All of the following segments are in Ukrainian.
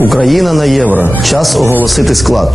Україна на євро. Час оголосити склад.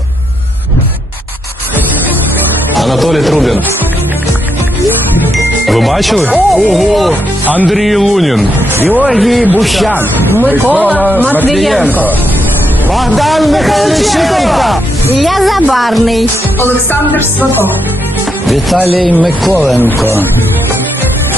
Анатолій Трубін. Ви бачили? Ого! Андрій Лунін. Георгій Бущан. Микола Матвієнко. Богдан Михайлович Шиконько. Ілля Забарний. Олександр Сватов. Віталій Миколенко.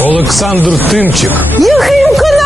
Олександр Тимчик. Юхим Конопля.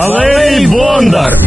Валерій Бондар.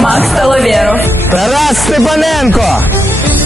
Макс Таловєров. Тарас Степаненко.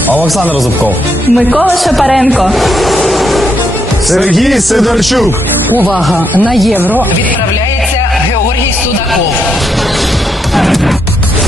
Олександр Зубков. Микола Шапаренко. Сергій Сидорчук. Увага! На євро відправляється Георгій Судаков.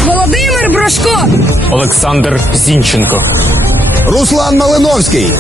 Володимир Брошко. Олександр Зінченко. Руслан Малиновський.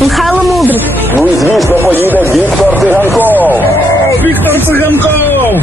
Михайло Мудрик. Ну і звісно поїде Віктор Циганков. Віктор Циганков.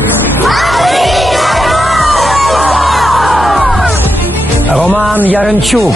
Роман Яремчук.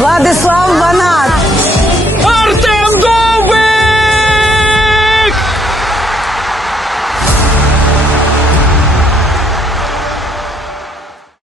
Владислав Ванат.